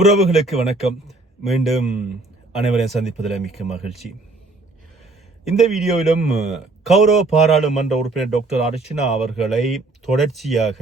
உறவுகளுக்கு வணக்கம். மீண்டும் அனைவரையும் சந்திப்பதில் மிக்க மகிழ்ச்சி. இந்த வீடியோவிலும் கௌரவ பாராளுமன்ற உறுப்பினர் டாக்டர் அர்ச்சனா அவர்களை தொடர்ச்சியாக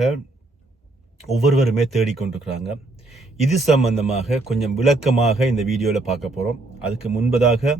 ஒவ்வொருவருமே தேடிக்கொண்டிருக்கிறாங்க இது சம்பந்தமாக கொஞ்சம் விளக்கமாக இந்த வீடியோவில் பார்க்க போகிறோம் அதுக்கு முன்பதாக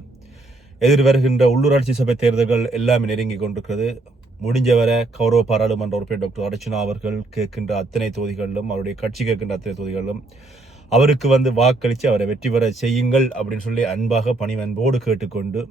எதிர்வருகின்ற உள்ளூராட்சி சபை தேர்தல்கள் எல்லாமே நெருங்கி கொண்டிருக்கிறது. முடிஞ்சவரை கௌரவ பாராளுமன்ற உறுப்பினர் டாக்டர் அர்ச்சனா அவர்கள் கேட்கின்ற அத்தனை தொகுதிகளிலும் அவருடைய கட்சி கேட்கின்ற அத்தனை தொகுதிகளிலும் அவருக்கு வந்து வாக்களித்து அவரை வெற்றி பெற செய்யுங்கள் அப்படின்னு சொல்லி அன்பாக பணிவன்போடு கேட்டுக்கொண்டு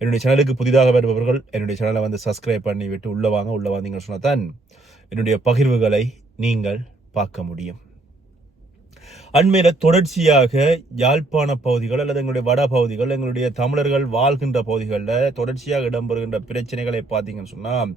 என்னுடைய சேனலுக்கு புதிதாக வருபவர்கள் என்னுடைய சேனலை வந்து சப்ஸ்கிரைப் பண்ணி விட்டு உள்ள வாங்க உள்ளே வந்தீங்கன்னு சொன்னால் தான் என்னுடைய பகிர்வுகளை நீங்கள் பார்க்க முடியும். அண்மையில் தொடர்ச்சியாக யாழ்ப்பாண பகுதிகள் அல்லது எங்களுடைய வட பகுதிகள் எங்களுடைய தமிழர்கள் வாழ்கின்ற பகுதிகளில் தொடர்ச்சியாக இடம்பெறுகின்ற பிரச்சனைகளை பார்த்தீங்கன்னு சொன்னால்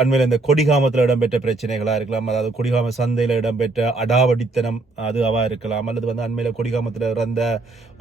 அண்மையில் இந்த கொடிகாமத்தில் இடம்பெற்ற பிரச்சனைகளாக இருக்கலாம் அதாவது கொடிகாம சந்தையில் இடம்பெற்ற அடாவடித்தனம் அது அவா இருக்கலாம் அல்லது வந்து அண்மையில் கொடிகாமத்தில் இறந்த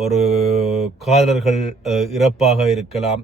ஒரு காதலர்கள் இறப்பாக இருக்கலாம்.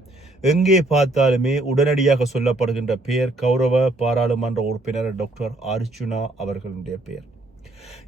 எங்கே பார்த்தாலுமே உடனடியாக சொல்லப்படுகின்ற பெயர் கௌரவ பாராளுமன்ற உறுப்பினர் டாக்டர் அர்ஜுனா அவர்களுடைய பெயர்.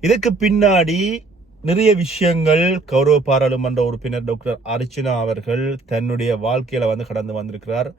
இதுக்கு பின்னாடி நிறைய விஷயங்கள் கௌரவ பாராளுமன்ற உறுப்பினர் டாக்டர் அர்ச்சனா அவர்கள் தன்னுடைய வாழ்க்கையில் வந்து கடந்து வந்திருக்கிறார்.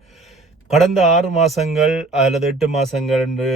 கடந்த ஆறு மாதங்கள் அல்லது எட்டு மாதங்கள் என்று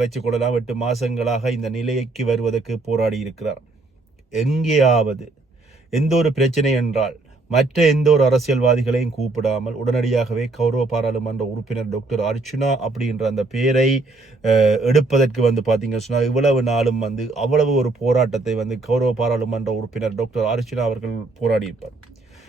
வச்சுக்கொள்ளலாம் எட்டு மாதங்களாக இந்த நிலைக்கு வருவதற்கு போராடி இருக்கிறார். எங்கேயாவது எந்த ஒரு பிரச்சனை என்றால் மற்ற எந்த ஒரு அரசியல்வாதிகளையும் கூப்பிடாமல் உடனடியாகவே கௌரவ பாராளுமன்ற உறுப்பினர் டாக்டர் அர்ச்சுனா அப்படின்ற அந்த பெயரை எடுப்பதற்கு வந்து பார்த்தீங்கன்னு சொன்னால் இவ்வளவு நாளும் வந்து அவ்வளவு ஒரு போராட்டத்தை வந்து கௌரவ பாராளுமன்ற உறுப்பினர் டாக்டர் அர்ச்சுனா அவர்கள் போராடி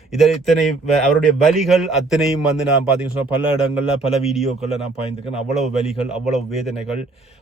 இதில் இதை இத்தனை வ- அவருடைய வலிகள் அத்தனையும் வந்து நான் பார்த்தீங்கன்னு சொன்னால் பல இடங்களில் பல வீடியோக்களில் நான் பாய்ந்திருக்கேன். அவ்வளவு வலிகள் அவ்வளவு வேதனைகள்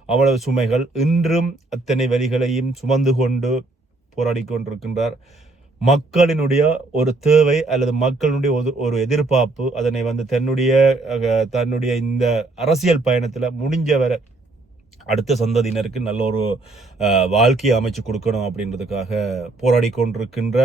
அவ்வளவு சுமைகள் இன்றும் அத்தனை வலிகளையும் சுமந்து கொண்டு போராடி கொண்டிருக்கின்றார். மக்களினுடைய ஒரு தேவை அல்லது மக்களினுடைய ஒரு ஒரு எதிர்பார்ப்பு அதனை வந்து தன்னுடைய தன்னுடைய இந்த அரசியல் பயணத்தில் முடிஞ்ச வரை அடுத்த சந்ததியினருக்கு நல்ல ஒரு வாழ்க்கையை அமைச்சு கொடுக்கணும் அப்படின்றதுக்காக போராடி கொண்டிருக்கின்ற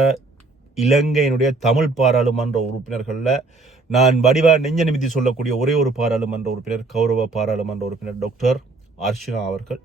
இலங்கையினுடைய தமிழ் பாராளுமன்ற உறுப்பினர்களில் நான் வடிவா நெஞ்ச நிமித்தி சொல்லக்கூடிய ஒரே ஒரு பாராளுமன்ற உறுப்பினர் கௌரவ பாராளுமன்ற உறுப்பினர் டாக்டர் அர்ச்சனா அவர்கள்.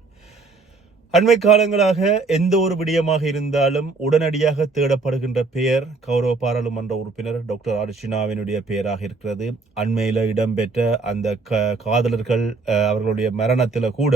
அண்மை காலங்களாக எந்த ஒரு விடயமாக இருந்தாலும் உடனடியாக தேடப்படுகின்ற பெயர் கௌரவ பாராளுமன்ற உறுப்பினர் டாக்டர் அர்ஜுனாவினுடைய பெயராக இருக்கிறது. அண்மையில் இடம்பெற்ற அந்த க காதலர்கள் அவர்களுடைய மரணத்தில் கூட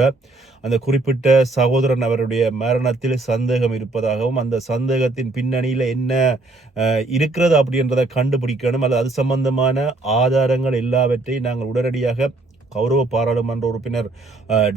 அந்த குறிப்பிட்ட சகோதரன் அவருடைய மரணத்தில் சந்தேகம் இருப்பதாகவும் அந்த சந்தேகத்தின் பின்னணியில் என்ன இருக்கிறது அப்படின்றத கண்டுபிடிக்கணும். அல்லது அது சம்பந்தமான ஆதாரங்கள் எல்லாவற்றையும் நாங்கள் உடனடியாக கௌரவ பாராளுமன்ற உறுப்பினர்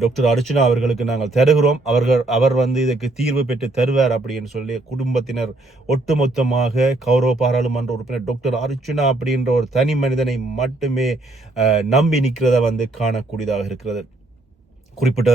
டாக்டர் அர்ச்சனா அவர்களுக்கு நாங்கள் தருகிறோம். அவர்கள் அவர் வந்து இதுக்கு தீர்வு பெற்று தருவார் அப்படின்னு சொல்லி குடும்பத்தினர் ஒட்டுமொத்தமாக கௌரவ பாராளுமன்ற உறுப்பினர் டாக்டர் அர்ச்சனா அப்படின்ற ஒரு தனி மனிதனை மட்டுமே நம்பி நிற்கிறத வந்து காணக்கூடியதாக இருக்கிறது. குறிப்பிட்ட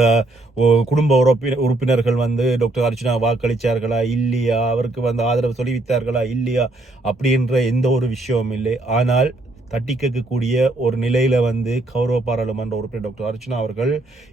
குடும்ப உறுப்பினர் உறுப்பினர்கள் வந்து டாக்டர் அர்ச்சனா வாக்களித்தார்களா இல்லையா? அவருக்கு வந்து ஆதரவு தெரிவித்தார்களா இல்லையா? அப்படின்ற எந்த ஒரு விஷயமும் இல்லை. ஆனால் தட்டி கேட்கக்கூடிய ஒரு நிலையில் வந்து கௌரவ பாராளுமன்ற உறுப்பினர் டாக்டர் அர்ச்சனா அவர்கள்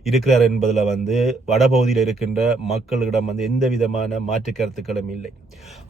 இருக்கிறார் என்பதில் வந்து வடபகுதியில் இருக்கின்ற மக்களிடம் வந்து எந்த விதமான மாற்று கருத்துக்களும் இல்லை.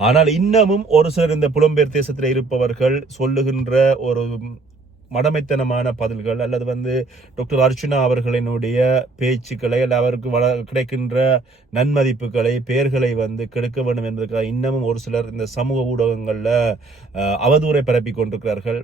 ஆனால் இன்னமும் ஒரு சிலர் இந்த புலம்பெயர் தேசத்தில் இருப்பவர்கள் சொல்லுகின்ற ஒரு மடமைத்தனமான பதில்கள் அல்லது வந்து டாக்டர் அர்ச்சுனா அவர்களினுடைய பேச்சுக்களை அல்ல அவருக்கு வள கிடைக்கின்ற நன்மதிப்புகளை பெயர்களை வந்து கெடுக்க வேண்டும் என்பதற்காக இன்னமும் ஒரு சிலர் இந்த சமூக ஊடகங்களில் அவதூறை பரப்பி கொண்டிருக்கிறார்கள்.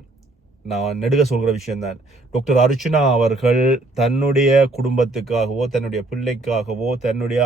நான் நெடுக சொல்கிற விஷயம்தான். டாக்டர் அர்ச்சுனா அவர்கள் தன்னுடைய குடும்பத்துக்காகவோ தன்னுடைய பிள்ளைக்காகவோ தன்னுடைய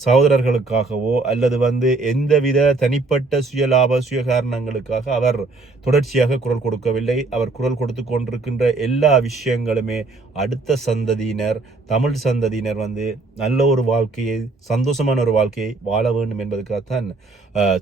சகோதரர்களுக்காகவோ அல்லது வந்து எந்தவித தனிப்பட்ட சுயலாப சுய காரணங்களுக்காக அவர் தொடர்ச்சியாக குரல் கொடுக்கவில்லை. அவர் குரல் கொடுத்து கொண்டிருக்கின்ற எல்லா விஷயங்களுமே அடுத்த சந்ததியினர் தமிழ் சந்ததியினர் வந்து நல்ல ஒரு வாழ்க்கையை சந்தோஷமான ஒரு வாழ்க்கையை வாழ வேண்டும் என்பதுக்காகத்தான்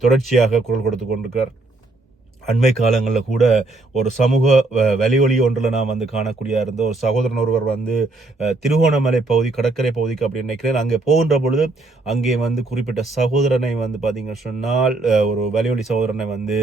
தொடர்ச்சியாக குரல் கொடுத்து கொண்டிருக்கிறார். அண்மை காலங்களில் கூட ஒரு சமூக வ- ஒன்றில் நான் வந்து காணக்கூடிய இருந்த ஒரு சகோதரன் ஒருவர் வந்து திருகோணமலை பகுதி கடற்கரை பகுதிக்கு அப்படின்னு நினைக்கிறேன். அங்கே போகின்ற பொழுது அங்கே வந்து குறிப்பிட்ட சகோதரனை வந்து பார்த்தீங்கன்னு சொன்னால் ஒரு வலியொலி சகோதரனை வந்து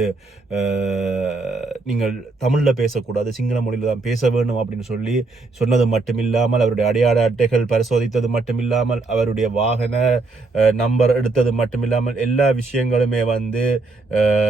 நீங்கள் தமிழில் பேசக்கூடாது சிங்கள மொழியில் தான் பேச வேண்டும் அப்படின்னு சொல்லி சொன்னது மட்டுமில்லாமல் அவருடைய அடையாள அட்டைகள் பரிசோதித்தது மட்டுமில்லாமல் அவருடைய வாகன நம்பர் எடுத்தது மட்டுமில்லாமல் எல்லா விஷயங்களுமே வந்து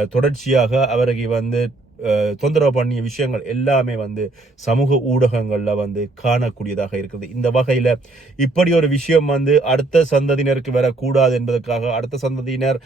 தொடர்ச்சியாக அவருக்கு வந்து தொந்தரவு பண்ணிய விஷயங்கள் எல்லாமே வந்து சமூக ஊடகங்களில் வந்து காணக்கூடியதாக இருக்குது. இந்த வகையில் இப்படி ஒரு விஷயம் வந்து அடுத்த சந்ததியினருக்கு வரக்கூடாது என்பதற்காக அடுத்த சந்ததியினர்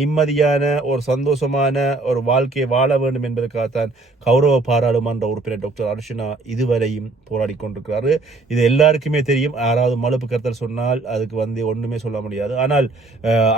நிம்மதியான ஒரு சந்தோஷமான ஒரு வாழ்க்கையை வாழ வேண்டும் என்பதற்காகத்தான் கௌரவ பாராளுமன்ற உறுப்பினர் டாக்டர் அர்ஷனா இதுவரையும் போராடி கொண்டிருக்கிறாரு. இது எல்லாருக்குமே தெரியும். யாராவது மலுப்பு கருத்தல் சொன்னால் அதுக்கு வந்து ஒன்றுமே சொல்ல முடியாது. ஆனால்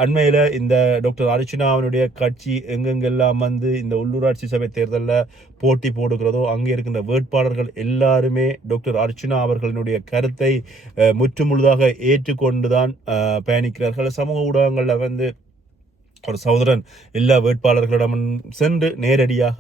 அண்மையில் இந்த டாக்டர் அர்ச்சனாவினுடைய கட்சி எங்கெங்கெல்லாம் வந்து இந்த உள்ளூராட்சி சபை தேர்தல் தேர்தலில் போட்டி போடுகிறதோ அங்கே இருக்கின்ற வேட்பாளர்கள் எல்லாருமே டாக்டர் அர்ச்சனா அவர்களினுடைய கருத்தை முற்றுமுழுதாக ஏற்றுக்கொண்டு தான் பயணிக்கிறார்கள். சமூக ஊடகங்களில் வந்து ஒரு சகோதரன் எல்லா வேட்பாளர்களிடம் சென்று நேரடியாக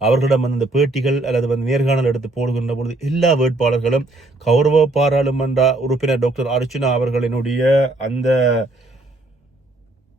அவர்களிடம் வந்து இந்த பேட்டிகள் அல்லது வந்து நேர்காணல் எடுத்து போடுகின்ற பொழுது எல்லா வேட்பாளர்களும் கௌரவ பாராளுமன்ற உறுப்பினர் டாக்டர் அர்ச்சுனா அவர்களினுடைய அந்த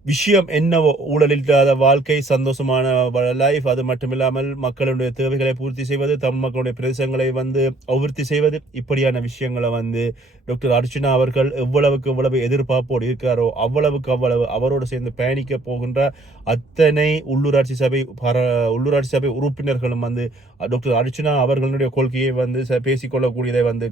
விஷயம் என்னவோ ஊழல் இல்லாத வாழ்க்கை சந்தோஷமான லைஃப் அது மட்டுமில்லாமல் மக்களுடைய தேவைகளை பூர்த்தி செய்வது தமிழ் மக்களுடைய பிரதேசங்களை வந்து அபிவிருத்தி செய்வது இப்படியான விஷயங்களை வந்து டாக்டர் அர்ஜுனா அவர்கள் எவ்வளவுக்கு எவ்வளவு எதிர்பார்ப்போடு இருக்கிறாரோ அவ்வளவுக்கு அவ்வளவு அவரோடு சேர்ந்து பயணிக்க போகின்ற அத்தனை உள்ளூராட்சி சபை பர உள்ளூராட்சி சபை உறுப்பினர்களும் வந்து டாக்டர் அர்ஜுனா அவர்களுடைய கொள்கையை வந்து ச- பேசிக்கொள்ளக்கூடியதை வந்து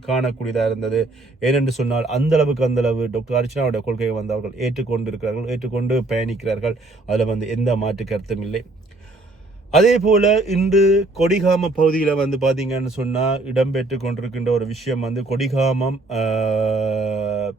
காணக்கூடியதாக இருந்தது. ஏனென்று சொன்னால் அந்தளவுக்கு அந்தளவு டாக்டர் அர்ச்சனாவுடைய கொள்கையை வந்து அவர்கள் ஏற்றுக்கொண்டிருக்கிறார்கள். ஏற்றுக்கொண்டு பயணிக்கிறார்கள். அதில் வந்து எந்த மாற்று கருத்தும் இல்லை. அதே போல் இன்று கொடிகாம பகுதியில் வந்து பார்த்தீங்கன்னு சொன்னால் இடம்பெற்று கொண்டிருக்கின்ற ஒரு விஷயம் வந்து கொடிகாமம்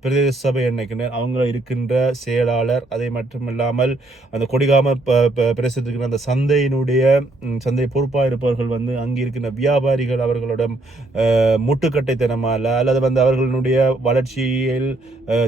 பிரதேச சபை நினைக்கின்றேன் அவங்க இருக்கின்ற செயலாளர் அதை மட்டுமில்லாமல் அந்த கொடிகாம ப- ப- பிரதேசத்தில் இருக்கிற அந்த சந்தையினுடைய சந்தை பொறுப்பாக இருப்பவர்கள் வந்து அங்கே இருக்கின்ற வியாபாரிகள் அவர்களிடம் முட்டுக்கட்டைத்தனமாக அல்லது வந்து அவர்களுடைய வளர்ச்சியில்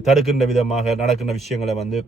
தடுக்கின்ற விதமாக நடக்கின்ற விஷயங்களை வந்து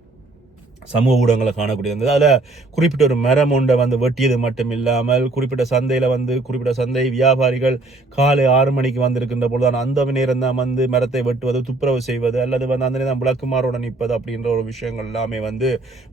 சமூக ஊடகங்களை காணக்கூடியது இருந்தது. அதில் குறிப்பிட்ட ஒரு மரம் ஒன்றை வந்து வெட்டியது மட்டும் இல்லாமல் குறிப்பிட்ட சந்தையில் வந்து குறிப்பிட்ட சந்தை வியாபாரிகள் காலை ஆறு மணிக்கு வந்திருக்கின்ற பொழுது அந்த நேரம் தான் வந்து மரத்தை வெட்டுவது துப்புரவு செய்வது அல்லது வந்து அந்த நேரம் விளக்குமாரோட நிற்பது அப்படின்ற ஒரு விஷயங்கள் எல்லாமே வந்து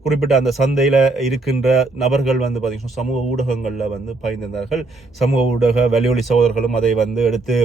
குறிப்பிட்ட அந்த சந்தையில் இருக்கின்ற நபர்கள் வந்து பார்த்தீங்கன்னா சமூக ஊடகங்களில் வந்து பகிர்ந்திருந்தார்கள் சமூக ஊடக வலியொலி சகோதரர்களும் அதை வந்து எடுத்து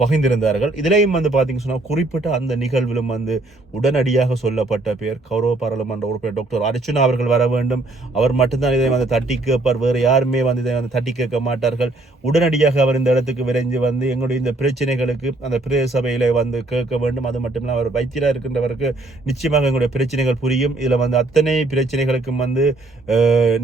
பகிர்ந்திருந்தார்கள். இதுலேயும் வந்து பார்த்தீங்கன்னா குறிப்பிட்ட அந்த நிகழ்விலும் வந்து உடனடியாக சொல்லப்பட்ட பேர் கௌரவ பாராளுமன்ற உறுப்பினர் டாக்டர் அர்ச்சுனா அவர்கள் வர வேண்டும். அவர் மட்டும்தான் இதை வந்து தட்டி கேட்பார். வேறு யாருமே வந்து இதை வந்து தட்டி கேட்க மாட்டார்கள். உடனடியாக அவர் இந்த இடத்துக்கு விரைந்து வந்து எங்களுடைய இந்த பிரச்சனைகளுக்கு அந்த பிரதேச சபையில் வந்து கேட்க வேண்டும். அது மட்டும் இல்லாமல் அவர் வைத்தியராக இருக்கின்றவருக்கு நிச்சயமாக எங்களுடைய பிரச்சனைகள் புரியும். இதில் வந்து அத்தனை பிரச்சனைகளுக்கும் வந்து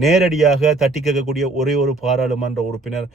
நேரடியாக தட்டி கேட்கக்கூடிய ஒரே ஒரு பாராளுமன்ற உறுப்பினர்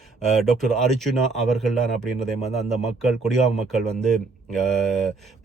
டாக்டர் அர்ச்சுனா அவர்கள் தான் அப்படின்றதை வந்து அந்த மக்கள் கொடிகாம மக்கள் வந்து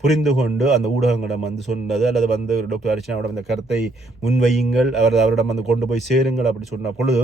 புரிந்து கொண்டு அந்த ஊடகங்களிடம் வந்து சொன்னது. அல்லது வந்து டாக்டர் அர்ச்சனாவோட இந்த கருத்தை முன்வையுங்கள் அவர் அவரிடம் வந்து கொண்டு போய் சேருங்கள் அப்படி சொன்ன பொழுது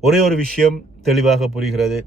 ஒரே ஒரு விஷயம் தெளிவாக புரிகிறது.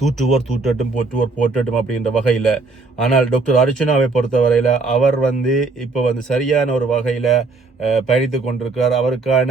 தூற்றுவோர் தூற்றட்டும் போற்றுவோர் போற்றட்டும் அப்படின்ற வகையில். ஆனால் டாக்டர் அர்ச்சனாவை பொறுத்தவரையில் அவர் வந்து இப்போ வந்து சரியான ஒரு வகையில் பயணித்து கொண்டிருக்கிறார். அவருக்கான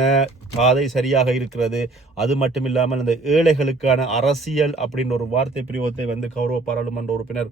பாதை சரியாக இருக்கிறது. அது மட்டும் இல்லாமல் அந்த ஏழைகளுக்கான அரசியல் அப்படின்ற ஒரு வார்த்தை பிரயோகத்தை வந்து கௌரவ பாராளுமன்ற உறுப்பினர்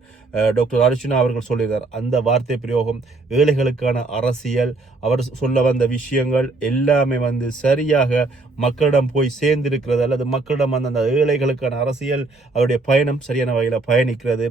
டாக்டர் அர்ஜுனா அவர்கள் சொல்லியிருந்தார். அந்த வார்த்தை பிரயோகம் ஏழைகளுக்கான அரசியல் அவர் சொல்ல வந்த விஷயங்கள் எல்லாமே வந்து சரியாக மக்களிடம் போய் சேர்ந்திருக்கிறது. அல்லது மக்களிடம் அந்த அந்த ஏழைகளுக்கான அரசியல் அவருடைய பயணம் சரியான வகையில் பயணிக்கிறது.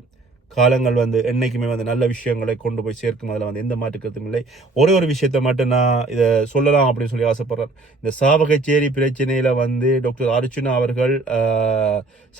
காலங்கள் வந்து என்றைக்குமே வந்து நல்ல விஷயங்களை கொண்டு போய் சேர்க்கும். அதில் வந்து எந்த மாற்றுக்கிறதும் இல்லை. ஒரே ஒரு விஷயத்தை மட்டும் நான் இதை சொல்லலாம் அப்படின்னு சொல்லி ஆசைப்படுறேன். இந்த சாவகச்சேரி பிரச்சனையில் வந்து டாக்டர் அர்ச்சுனா அவர்கள்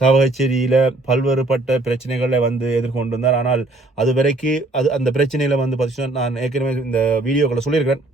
சாவகச்சேரியில் பல்வேறுபட்ட பிரச்சனைகளை வந்து எதிர்கொண்டு வந்தார் ஆனால் அது வரைக்கும் அது அந்த பிரச்சனையில் வந்து பார்த்தீங்கன்னா நான் ஏற்கனவே இந்த வீடியோக்களை சொல்லியிருக்கிறேன்.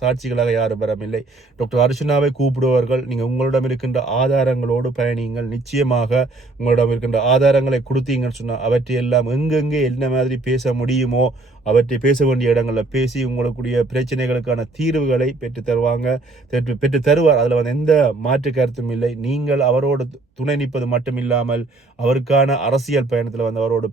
சாட்சிகளாக யாரும் வரவில்லை. டாக்டர் அர்ஷனாவை கூப்பிடுவார்கள் நீங்கள் உங்களிடம் இருக்கின்ற ஆதாரங்களோடு பயணியுங்கள். நிச்சயமாக உங்களிடம் இருக்கின்ற ஆதாரங்களை கொடுத்தீங்கன்னு சொன்னால் அவற்றையெல்லாம் எங்கெங்கே என்ன மாதிரி பேச முடியுமோ அவற்றை பேச வேண்டிய இடங்களில் பேசி உங்களுக்குரிய பிரச்சனைகளுக்கான தீர்வுகளை பெற்று தருவாங்க. பெற்று பெற்று தருவார். அதில் வந்து எந்த மாற்று கருத்தும் இல்லை. நீங்கள் அவரோடு துணை நிற்பது மட்டும் இல்லாமல் அவருக்கான அரசியல் பயணத்தில் வந்து அவரோட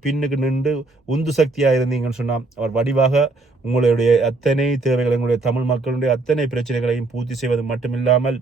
பின்னுக்கு நின்று உந்து சக்தியாக இருந்தீங்கன்னு சொன்னால் அவர் வடிவாக உங்களுடைய அத்தனை தேவைகள் உங்களுடைய தமிழ் மக்களுடைய அத்தனை பிரச்சனைகளையும் பூர்த்தி செய்வது மட்டுமில்லாமல்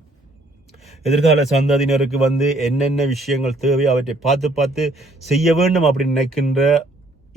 எதிர்கால சந்ததியினருக்கு வந்து என்னென்ன விஷயங்கள் தேவை அவற்றை பார்த்து பார்த்து செய்ய வேண்டும் அப்படின்னு நினைக்கின்ற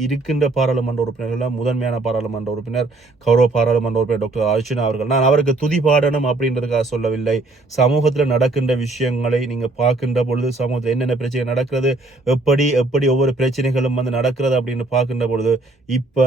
இருக்கின்ற பாராளுமன்ற உறுப்பினர்கள் முதன்மையான பாராளுமன்ற உறுப்பினர் கௌரவ பாராளுமன்ற உறுப்பினர் டாக்டர் அர்ச்சனா அவர்கள். நான் அவருக்கு துதி பாடணும் அப்படின்றதுக்காக சொல்லவில்லை. சமூகத்தில் நடக்கின்ற விஷயங்களை நீங்கள் பார்க்கின்ற பொழுது சமூகத்தில் என்னென்ன பிரச்சனை நடக்கிறது எப்படி எப்படி ஒவ்வொரு பிரச்சனைகளும் வந்து நடக்கிறது அப்படின்னு பார்க்கின்ற பொழுது இப்போ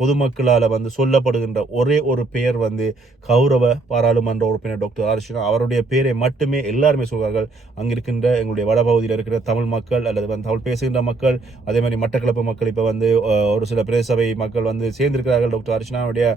பொதுமக்களால் வந்து சொல்லப்படுகின்ற ஒரே ஒரு பெயர் வந்து கௌரவ பாராளுமன்ற உறுப்பினர் டாக்டர் அர்ச்சனா அவருடைய பேரை மட்டுமே எல்லாருமே சொல்வார்கள். அங்கிருக்கின்ற எங்களுடைய வடபகுதியில் இருக்கிற தமிழ் மக்கள் அல்லது வந்து தமிழ் பேசுகின்ற மக்கள் அதே மாதிரி மட்டக்களப்பு மக்கள் இப்போ வந்து ஒரு சில பிரதேசபை மக்கள் வந்து சேர்ந்திருக்கிறார்கள். டாக்டர் அர்ச்சனாவுடைய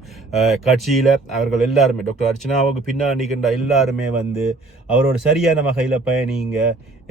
கட்சியில் அவர்கள் எல்லாருமே டாக்டர் அர்ச்சனாவுக்கு பின்னால் நிற்கின்ற எல்லாருமே வந்து அவரோட சரியான வகையில் பயணிங்க.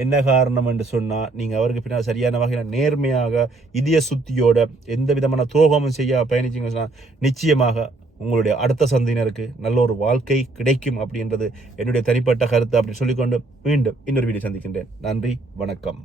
என்ன காரணம் என்று சொன்னால் நீங்கள் அவருக்கு பின்னால் சரியான வகையில் நேர்மையாக இதய சுத்தியோட எந்த விதமான துரோகமும் செய்ய பயணிச்சீங்கன்னு சொன்னால் நிச்சயமாக உங்களுடைய அடுத்த சந்தையினருக்கு நல்ல ஒரு வாழ்க்கை கிடைக்கும் அப்படின்றது என்னுடைய தனிப்பட்ட கருத்து அப்படின்னு சொல்லிக்கொண்டு மீண்டும் இன்னொரு வீடியோ சந்திக்கின்றேன். நன்றி வணக்கம்.